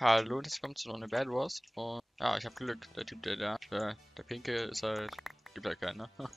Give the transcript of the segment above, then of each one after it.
Hallo und herzlich willkommen zu einer Bad Wars. Und ja, ich habe Glück. Der Typ, der da, der, der Pinke ist halt. Gibt halt keinen, ne?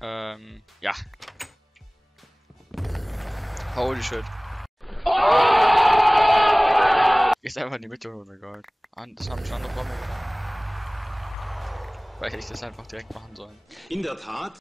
ähm, ja. Holy shit. Ist einfach in die Mitte, oh mein Gott. Ah, das haben schon andere vor mir hätte ich das einfach direkt machen sollen. In der Tat.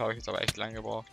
Dafür habe ich jetzt aber echt lange gebraucht.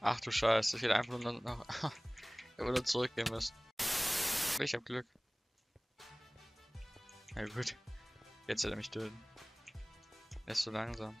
Ach du Scheiße, ich hätte einfach nur noch oder zurückgehen müssen. Ich hab Glück. Na gut. Jetzt wird er mich töten. Er ist so langsam.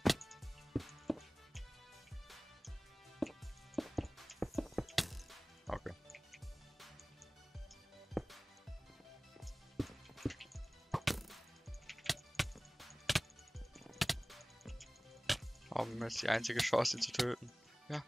Haben jetzt die einzige Chance, ihn zu töten. Ja.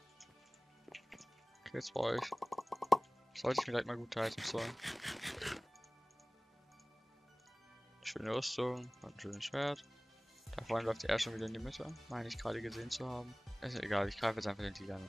Okay, jetzt bei euch. Sollte ich vielleicht mal gute Items sollen. Schöne Rüstung ein schönes Schwert. Da vorhin läuft er schon wieder in die Mitte. Meine ich gerade gesehen zu haben. Ist ja egal, ich greife jetzt einfach den Tiger an.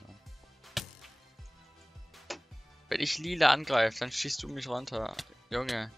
Wenn ich Lila angreife, dann schießt du mich runter. Junge.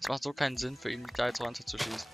Es macht so keinen Sinn für ihn, da jetzt runter zu schießen.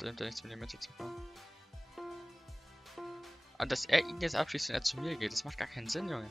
Da nimmt er nichts in die Mitte zu kommen. Und dass er ihn jetzt abschießt, wenn er zu mir geht, das macht gar keinen Sinn, Junge.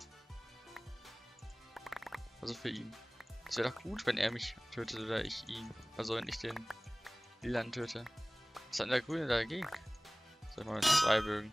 Also für ihn. Es wäre doch gut, wenn er mich tötet oder ich ihn. Also wenn ich den Lilan töte. Was hat denn der Grüne dagegen? Ich mal mit zwei Bögen.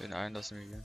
Den einen lassen wir hier.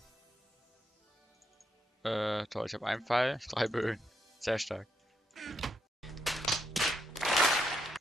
Äh, toll, ich habe einen Pfeil, drei Bögen. Sehr stark.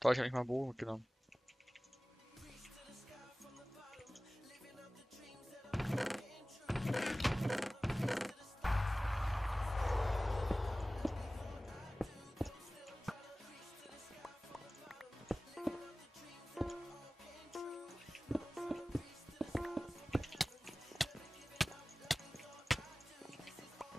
Toll, ich habe nicht mal einen Bogen mitgenommen.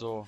So.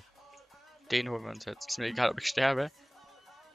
Den holen wir uns jetzt. Ist mir egal, ob ich sterbe.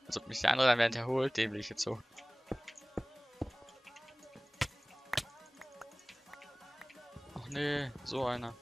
Also ob mich der andere dann während er holt, den will ich jetzt so. Ach nee, so einer.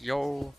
Yo.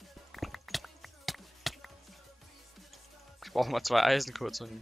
Ich brauche mal zwei Eisen kurz und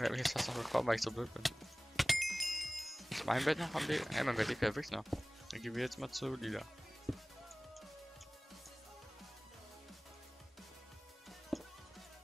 Ich hab mich jetzt fast noch bekommen, weil ich so blöd bin. Ist mein Bett noch am Leben? Ja, mein Bett liegt ja wirklich noch. Dann gehen wir jetzt mal zu Lila.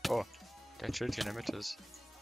Oh, der Schild hier in der Mitte ist.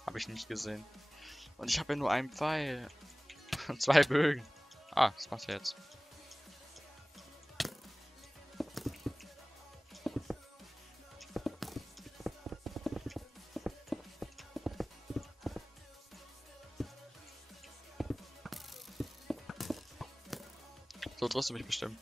Habe ich nicht gesehen. Und ich habe ja nur einen Pfeil. Und zwei Bögen. Ah, das macht er jetzt. So triffst du mich bestimmt.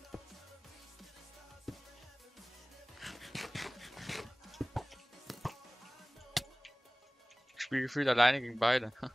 Ich spiele gefühlt alleine gegen beide.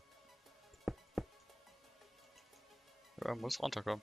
ja, muss runterkommen.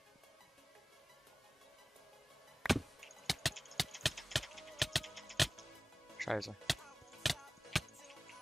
Scheiße.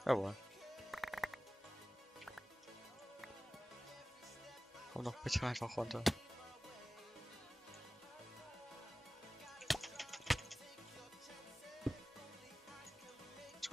Jawohl. Komm doch bitte einfach runter.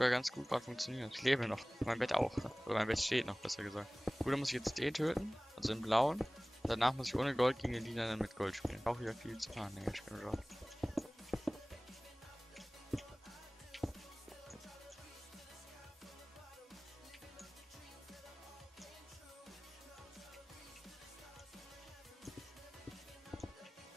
Sogar ganz gut gerade funktioniert. Ich lebe noch. Mein Bett auch. Oder mein Bett steht noch, besser gesagt. Gut, dann muss ich jetzt den töten. Also den blauen. Danach muss ich ohne Gold gegen den Lila mit Gold spielen. Auch wieder viel zu fahren. Nee, ich spiele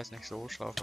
heißt nicht so scharf.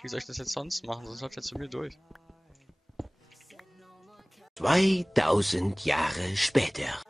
Wie soll ich das jetzt sonst machen? Sonst läuft er zu mir durch. 2000 Jahre später.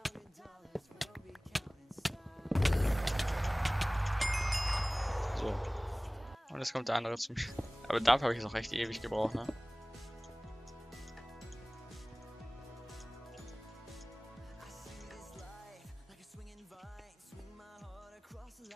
Und jetzt kommt der andere zum Sch Aber dafür habe ich es auch recht ewig gebraucht, ne?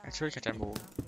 Natürlich hat er einen Bogen.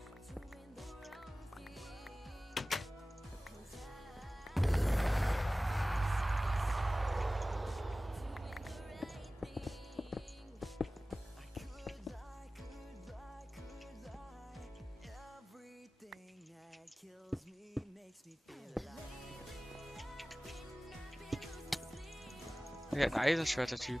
Der hat ein Eisenschwert, der Typ.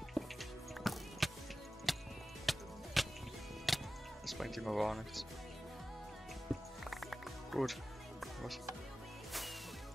Das bringt ihm aber auch nichts. Gut. Was?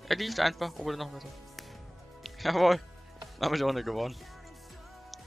Er lief einfach, obwohl noch weiter. Jawohl. Dann habe ich ohne gewonnen.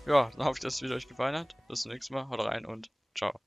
Ja, dann hoffe ich, dass es wieder euch gefallen hat. Bis zum nächsten Mal. Haut rein und ciao.